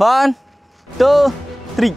1, 2, 3.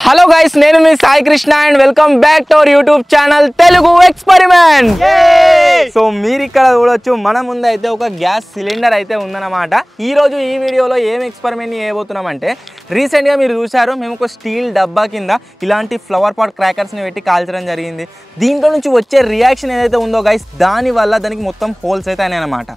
Hello guys, my name is Sai Krishna and welcome back to our YouTube channel Telugu Experiment. Yay! So మీరు ఇక్కడ చూడొచ్చు మన ముందు అయితే ఒక గ్యాస్ సిలిండర్ అయితే ఉందన్నమాట ఈ రోజు ఈ వీడియోలో ఏం ఎక్స్పెరిమెంట్ చేయబోతున్నాం అంటే రీసెంట్గా మీరు చూశారు మేము ఒక స్టీల్ డబ్బా కింద ఇలాంటి ఫ్లవర్ పాట్ క్రాకర్స్ని పెట్టి కాల్చడం జరిగింది దీంట్లో నుంచి వచ్చే రియాక్షన్ ఏదైతే ఉందో గైస్ దానివల్ల దానికి మొత్తం హోల్స్ అయితే అనమాట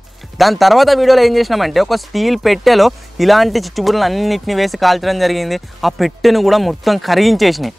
దాని తర్వాత వీడియోలో ఏం చేసినామంటే ఒక స్టీల్ పెట్టెలో ఇలాంటి చిచ్చుబుడ్లను అన్నింటినీ వేసి కాల్చడం జరిగింది ఆ పెట్టెను కూడా మొత్తం కరిగించేసినాయి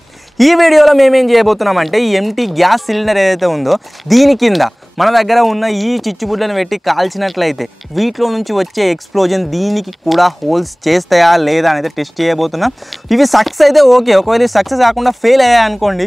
ఈ వీడియోలో మేమేం చేయబోతున్నామంటే ఈ ఎంటీ గ్యాస్ సిలిండర్ ఏదైతే ఉందో దీని కింద మన దగ్గర ఉన్న ఈ చిచ్చుబుడ్లను పెట్టి కాల్చినట్లయితే వీటిలో నుంచి వచ్చే ఎక్స్ప్లోజన్ దీనికి కూడా హోల్స్ చేస్తాయా లేదా అనేది టెస్ట్ చేయబోతున్నాం ఇవి సక్సెస్ అయితే ఓకే ఒకవేళ సక్సెస్ కాకుండా ఫెయిల్ అయ్యా అనుకోండి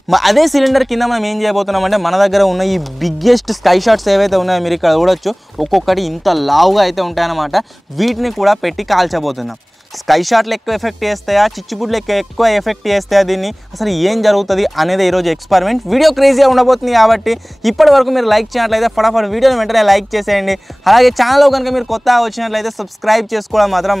అదే సిలిండర్ కింద మనం ఏం చేయబోతున్నాం అంటే మన దగ్గర ఉన్న ఈ బిగ్గెస్ట్ స్కై షాట్స్ ఏవైతే ఉన్నాయో మీరు ఇక్కడ చూడొచ్చు ఒక్కొక్కటి ఇంత లావుగా అయితే ఉంటాయన్నమాట వీటిని కూడా పెట్టి కాల్చబోతున్నాం స్కై షాట్లు ఎక్కువ ఎఫెక్ట్ చేస్తాయా చిచ్చుబుడ్లు ఎక్కువ ఎఫెక్ట్ చేస్తాయా దీన్ని అసలు ఏం జరుగుతుంది అనేది ఈరోజు ఎక్స్పెరిమెంట్ వీడియో క్రేజీగా ఉండబోతుంది కాబట్టి ఇప్పటి వరకు మీరు లైక్ చేయనట్లయితే ఫటాఫట్ వీడియోని వెంటనే లైక్ చేసేయండి అలాగే ఛానల్లో కనుక మీరు కొత్తగా వచ్చినట్లయితే సబ్స్క్రైబ్ చేసుకోవడం మాత్రం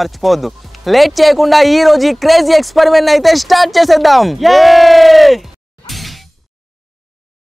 మర్చిపోవద్దు లేట్ చేయకుండా ఈరోజు ఈ క్రేజీ ఎక్స్పెరిమెంట్ అయితే స్టార్ట్ చేసేద్దాం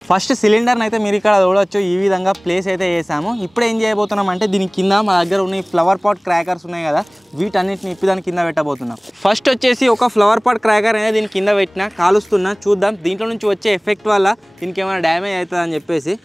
ఫస్ట్ సిలిండర్ని అయితే మీరు ఇక్కడ చూడవచ్చు ఈ విధంగా ప్లేస్ అయితే వేసాము ఇప్పుడు ఏం చేయబోతున్నాం అంటే దీని కింద మా దగ్గర ఉన్న ఈ ఫ్లవర్ పాట్ క్రాకర్స్ ఉన్నాయి కదా వీటన్నిటిని ఇప్పి దాని కింద పెట్టబోతున్నాం ఫస్ట్ వచ్చేసి ఒక ఫ్లవర్ పాట్ క్రాకర్ అనేది దీని కింద పెట్టినా కాలుస్తున్నా చూద్దాం దీంట్లో నుంచి వచ్చే ఎఫెక్ట్ వల్ల దీనికి ఏమైనా డ్యామేజ్ అవుతుందని చెప్పేసి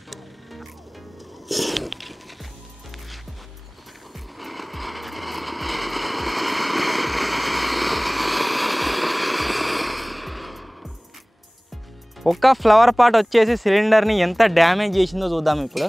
ఒక్క ఫ్లవర్ పాట్ వచ్చేసి సిలిండర్ని ఎంత డ్యామేజ్ చేసిందో చూద్దాం ఇప్పుడు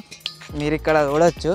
మీరు ఇక్కడ చూడొచ్చు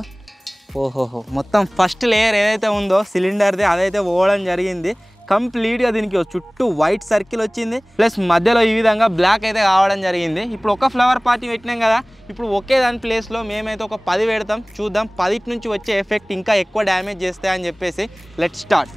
ఓహోహో మొత్తం ఫస్ట్ లేయర్ ఏదైతే ఉందో సిలిండర్ది అదైతే పోవడం జరిగింది కంప్లీట్గా దీనికి చుట్టూ వైట్ సర్కిల్ వచ్చింది ప్లస్ మధ్యలో ఈ విధంగా బ్లాక్ అయితే కావడం జరిగింది ఇప్పుడు ఒక ఫ్లవర్ పార్టీ పెట్టినాం కదా ఇప్పుడు ఒకే దాని ప్లేస్లో మేమైతే ఒక పది పెడతాం చూద్దాం పదిటి నుంచి వచ్చే ఎఫెక్ట్ ఇంకా ఎక్కువ డ్యామేజ్ చేస్తాయని చెప్పేసి లెట్ స్టార్ట్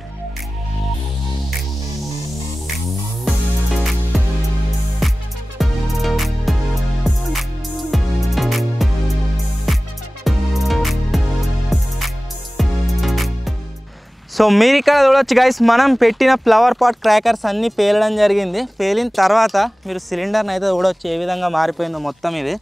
సో మీరు ఇక్కడ చూడవచ్చు గైస్ మనం పెట్టిన ఫ్లవర్ పాట్ క్రాకర్స్ అన్నీ పేలడం జరిగింది పేలిన తర్వాత మీరు సిలిండర్ని అయితే చూడవచ్చు ఏ విధంగా మారిపోయిందో మొత్తం ఇది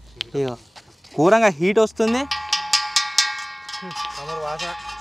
ఇగో కూరంగా హీట్ వస్తుంది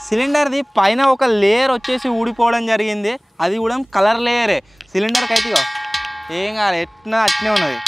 సిలిండర్ది పైన ఒక లేయర్ వచ్చేసి ఊడిపోవడం జరిగింది అది కూడా కలర్ లేయరే సిలిండర్కి అయితే ఏం కాదు ఎట్లా అట్నే ఉన్నది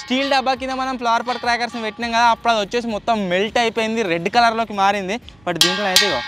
స్టీల్ డబ్బా కింద మనం ఫ్లవర్ పాట్ క్రాకర్స్ని పెట్టినాం కదా అప్పుడు అది వచ్చేసి మొత్తం మెల్ట్ అయిపోయింది రెడ్ కలర్లోకి మారింది బట్ దీంట్లో అయితే ఇగో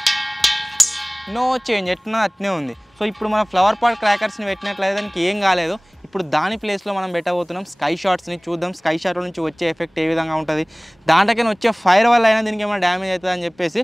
నో చేంజ్ ఎట్లా అట్నే ఉంది సో ఇప్పుడు మనం ఫ్లవర్ పాట్ క్రాకర్స్ని పెట్టినట్లయితే దానికి ఏం కాలేదు ఇప్పుడు దాని ప్లేస్లో మనం పెట్టబోతున్నాం స్కై షాట్స్ని చూద్దాం స్కై షాట్ నుంచి వచ్చే ఎఫెక్ట్ ఏ విధంగా ఉంటుంది దాంట్లోకైనా వచ్చే ఫైర్ వల్ల అయినా దీనికి ఏమైనా డ్యామేజ్ అవుతుంది అని చెప్పేసి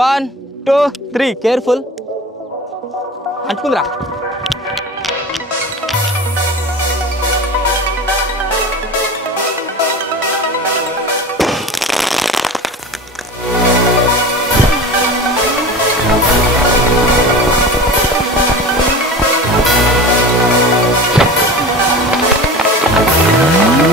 వన్ టూ త్రీ కేర్ఫుల్ అంటుకుందిరా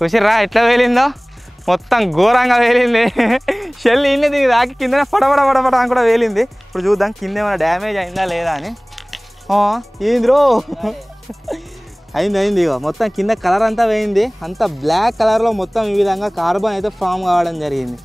చూసిర్రా ఎట్లా వేలిందో మొత్తం ఘోరంగా వేలింది షెల్ ఇన్ని దీనికి దాకి కిందనే పడబడ పడబడ అని కూడా వేలింది ఇప్పుడు చూద్దాం కింద ఏమైనా డ్యామేజ్ అయిందా లేదా అని ఏంద్రో అయింది అయింది ఇక మొత్తం కింద కలర్ అంతా వేయింది అంత బ్లాక్ కలర్లో మొత్తం ఈ విధంగా కార్బన్ అయితే ఫామ్ కావడం జరిగింది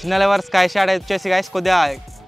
చిన్న లెవర్ స్కై షాట్ వచ్చేసి గాయస్ కొద్దిగా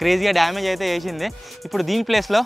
క్రేజీగా డ్యామేజ్ అయితే వేసింది ఇప్పుడు దీని ప్లేస్లో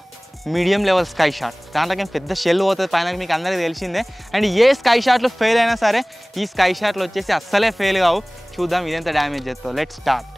మీడియం లెవెల్ స్కై షాట్ దాంట్లో పెద్ద షెల్ పోతుంది పైన మీకు అందరికీ తెలిసిందే అండ్ ఏ స్కై షాట్లు ఫెయిల్ అయినా సరే ఈ స్కై షాట్లు వచ్చేసి అస్సలే ఫెయిల్ కావు చూద్దాం ఇదెంత డ్యామేజ్ చేస్తావు let start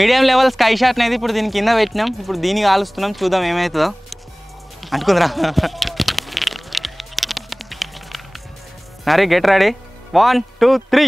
medium level sky shot అనేది ఇప్పుడు దీని కింద పెట్టినాం ఇప్పుడు దీనికి ఆలుస్తున్నాం చూద్దాం ఏమవుతుందో అనుకుందరా నరే get ready one two three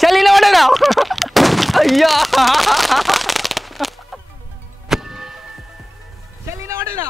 చల్లిన వాడరా ஐயா செல்லினா ஓடுடா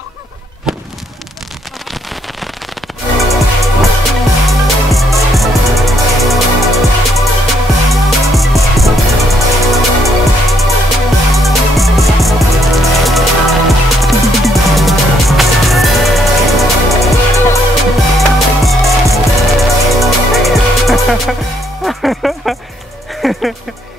Ha ha ha.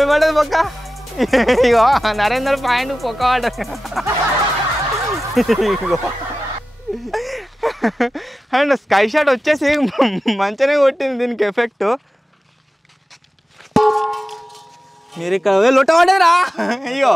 ఏం పడదు పక్క ఇగో నరేంద్ర పాయింట్ పొక్క వాడు అండ్ స్కై షాట్ వచ్చేసి మంచిగానే కొట్టింది దీనికి ఎఫెక్ట్ మీరు ఇక్కడ లొట్ట పడేరా అయ్యో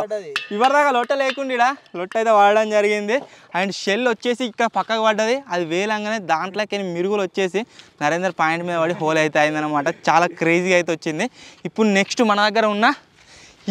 ఇవరిదాకా లొట్ట లేకుండా లొట్ట అయితే వాడడం జరిగింది అండ్ షెల్ వచ్చేసి ఇక్కడ పక్కకు పడ్డది అది వేలంగానే దాంట్లోకి మిరుగులు వచ్చేసి నరేంద్ర పాయింట్ మీద పడి హోల్ అయితే అయిందనమాట చాలా క్రేజీగా అయితే వచ్చింది ఇప్పుడు నెక్స్ట్ మన దగ్గర ఉన్న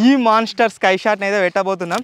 ఈ మాన్స్టర్ స్కై షాట్ని అయితే పెట్టబోతున్నాం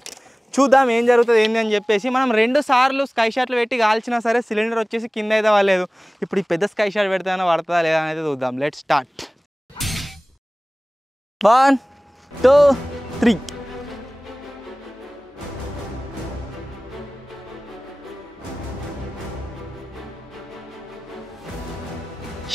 చూద్దాం ఏం జరుగుతుంది ఏంది అని చెప్పేసి మనం రెండు సార్లు స్కై షాట్లు పెట్టి కాల్చినా సరే సిలిండర్ వచ్చేసి కింద అయితే వాళ్ళలేదు ఇప్పుడు ఈ పెద్ద స్కై షాట్ అయినా పడుతుందా లేదా అనేది చూద్దాం let start one two, three.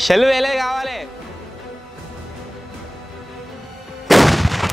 చెల్లు వేలే కావాలి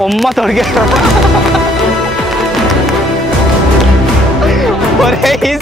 ఉమ్మ తొడిగే ఒరే ఈ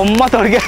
బొమ్మ తొడిగా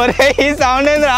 ఒరే ఈ సౌండ్ ఏంద్రా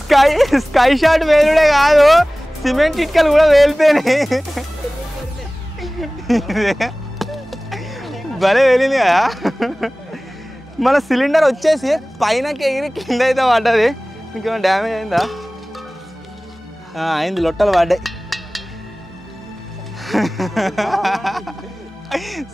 స్కై స్కై షాట్ వేలుడే కాదు సిమెంట్ ఇటుకలు కూడా వేలితేనే భలే వెళ్ళింది కదా మన సిలిండర్ వచ్చేసి పైనకి ఎగిరి కింద అయితే పడ్డది ఇంకేమైనా డ్యామేజ్ అయిందా అయింది లొట్టలు పడ్డాయి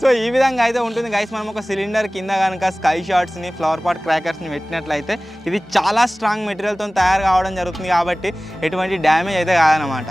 సో ఈ విధంగా అయితే ఉంటుంది గైస్ మనం ఒక సిలిండర్ కింద కనుక స్కై షాట్స్ని ఫ్లవర్ పాట్ క్రాకర్స్ని పెట్టినట్లయితే ఇది చాలా స్ట్రాంగ్ మెటీరియల్తో తయారు కావడం జరుగుతుంది కాబట్టి ఎటువంటి డ్యామేజ్ అయితే కాదనమాట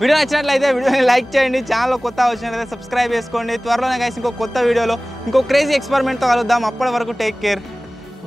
వీడియో నచ్చినట్లయితే వీడియోని లైక్ చేయండి ఛానల్ కొత్త వచ్చినట్లయితే సబ్స్క్రైబ్ చేసుకోండి త్వరలోనే గైస్ ఇంకో కొత్త వీడియోలో ఇంకో క్రేజీ ఎక్స్పెరిమెంట్తో కలుద్దాం అప్పటి వరకు టేక్ కేర్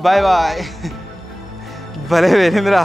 బాయ్ బాయ్ భలే వెళ్ళిందిరా